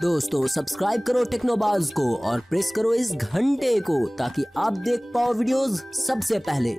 दोस्तों सब्सक्राइब करो टेक्नोबाज को और प्रेस करो इस घंटे को ताकि आप देख पाओ वीडियोस सबसे पहले।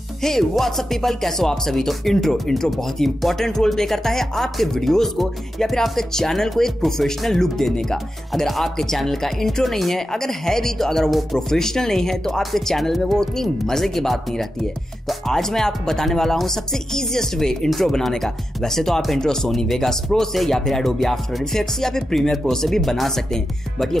हे व्हाट्सअप पीपल कैसे हो आप सभी? तो इंट्रो इंट्रो बहुत ही इंपॉर्टेंट रोल प्ले करता है आपके वीडियोस को या फिर आपके चैनल को एक प्रोफेशनल लुक देने का। अगर आपके चैनल का इंट्रो नहीं है, अगर है भी तो अगर वो प्रोफेशनल नहीं है तो आपके चैनल में वो उतनी मज़े की बात नहीं रहती है। तो आज मैं आपको बताने वाला हूँ सबसे ईजिएस्ट वे इंट्रो बनाने का। वैसे तो आप इंट्रो सोनी वेगास प्रो से या फिर एडोबी आफ्टर इफेक्ट्स या फिर प्रीमियर प्रो से भी बना सकते हैं। बट ये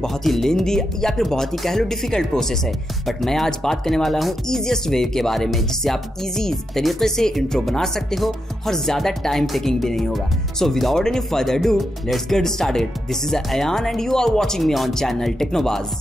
बहुत ही लेंदी या फिर बहुत ही कह लो डिफ़िकल्ट प्रोसेस है। बट मैं आज बात करने वाला हूँ ईजिएस्ट वे के बारे में, जिससे आप आप इजी तरीके से इंट्रो बना सकते हो और ज़्यादा टाइम टेकिंग भी नहीं होगा। So without any further do let's get started this is Ayan and you are watching me on channel Technobaaz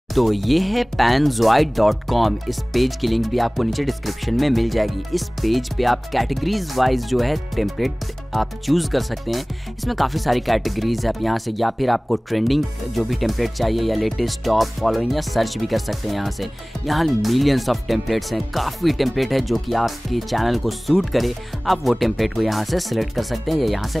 तो ये है panzoid.com इस पेज की लिंक भी आपको नीचे डिस्क्रिप्शन में मिल जाएगी। इस पेज पे आप कैटेगरीज वाइज जो है टेम्पलेट आप चूज़ कर सकते हैं। इसमें काफ़ी सारी कैटेगरीज है। आप यहाँ से या फिर आपको ट्रेंडिंग जो भी टेम्पलेट चाहिए या लेटेस्ट टॉप फॉलोइंग या सर्च भी कर सकते हैं यहाँ से। यहाँ मिलियंस ऑफ़ टेम्पलेट्स हैं। काफ़ी टेम्पलेट है जो कि आपके चैनल को सूट करे। आप वो टेम्पलेट को यहाँ से सिलेक्ट कर सकते हैं या यहाँ से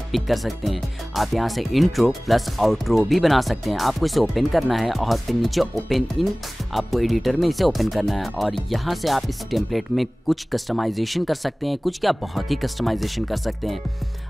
पिक कर सकते हैं। आप यहाँ से इंट्रो प्लस आउट्रो भी बना सकते हैं। आपको इसे ओपन करना है और फिर नीचे ओपन ओपन इन, आपको एडिटर में इसे ओपन करना है और यहाँ से आप इस टेम्पलेट में कुछ कस्टमाइजेशन कर सकते हैं, कुछ क्या बहुत ही कस्टमाइजेशन कर सकते हैं।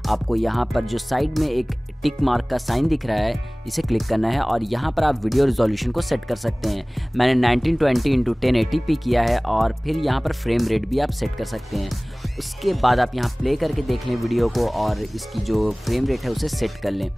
आपको यहाँ पर जो साइड में एक टिक मार्क का साइन दिख रहा है, इसे क्लिक करना है और यहाँ पर आप वीडियो रिजोल्यूशन को सेट कर सकते हैं। मैंने 1920 ट्वेंटी इंटू टेन किया है और फिर यहाँ पर फ्रेम रेट भी आप सेट कर सकते हैं। उसके बाद आप यहाँ प्ले करके देख लें वीडियो को और इसकी जो फ्रेम रेट है उसे सेट कर लें।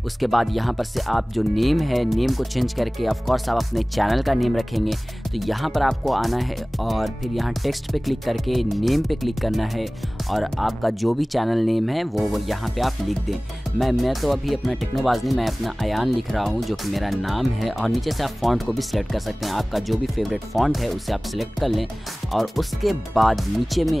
उसके बाद यहाँ पर से आप जो नेम है नेम को चेंज करके ऑफकोर्स आप अपने चैनल का नेम रखेंगे। तो यहाँ पर आपको आना है और फिर यहाँ टेक्स्ट पे क्लिक करके नेम पे क्लिक करना है और आपका जो भी चैनल नेम है, वो वो यहाँ पे आप लिख दें। मैं मैं तो अभी अपना टेक्नोबाज नहीं, मैं अपना अयान लिख रहा हूँ, जो कि मेरा नाम है और नीचे से आप फॉन्ट को भी सिलेक्ट कर सकते हैं। आपका जो भी फेवरेट फॉन्ट है, उसे आप सिलेक्ट कर लें और उसके बाद नीचे में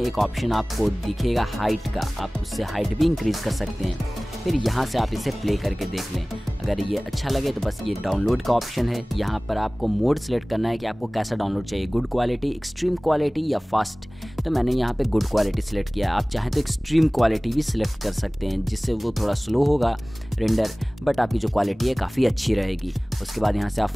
एक ऑप्शन आपको दिखेगा हाइट का। आप उससे हाइट भी इंक्रीज़ कर सकते हैं। फिर यहाँ से आप इसे प्ले करके देख लें। अगर ये अच्छा लगे तो बस ये डाउनलोड का ऑप्शन है। यहाँ पर आपको मोड सेलेक्ट करना है कि आपको कैसा डाउनलोड चाहिए। गुड क्वालिटी एक्सट्रीम क्वालिटी या फास्ट तो मैंने यहाँ पे गुड क्वालिटी सिलेक्ट किया। आप चाहें तो एक्सट्रीम क्वालिटी भी सिलेक्ट कर सकते हैं, जिससे वो थोड़ा स्लो होगा रेंडर बट आपकी जो क्वालिटी है काफ़ी अच्छी रहेगी। उसके बाद यहाँ से आप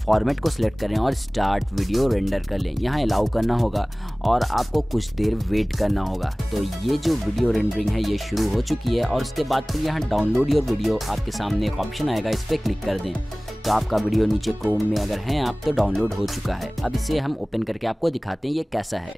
फॉर्मेट को सिलेक्ट करें और स्टार्ट वीडियो रेंडर कर लें। यहाँ अलाउ करना होगा और आपको कुछ देर वेट करना होगा। तो ये जो वीडियो रेंडरिंग है, ये शुरू हो चुकी है और उसके बाद फिर यहाँ डाउनलोड योर वीडियो आपके सामने एक ऑप्शन आएगा। इस पर क्लिक कर दें। तो आपका वीडियो नीचे क्रोम में अगर हैं, आप तो डाउनलोड हो चुका है। अब इसे हम ओपन करके आपको दिखाते हैं ये कैसा है।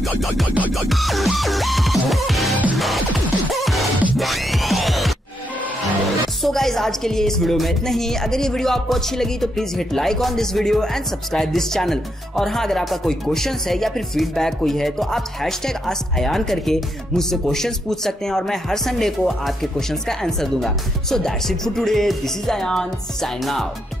सो गाइज़ आज के लिए इस वीडियो में इतना ही। अगर ये वीडियो आपको अच्छी लगी तो please hit like on this video and subscribe this channel और हाँ अगर आपका कोई क्वेश्चन है या फिर फीडबैक कोई है तो आप हैश टैग अयान करके मुझसे क्वेश्चन पूछ सकते हैं और मैं हर संडे को आपके क्वेश्चन का आंसर दूँगा। So that's it for today this is Ayaan sign out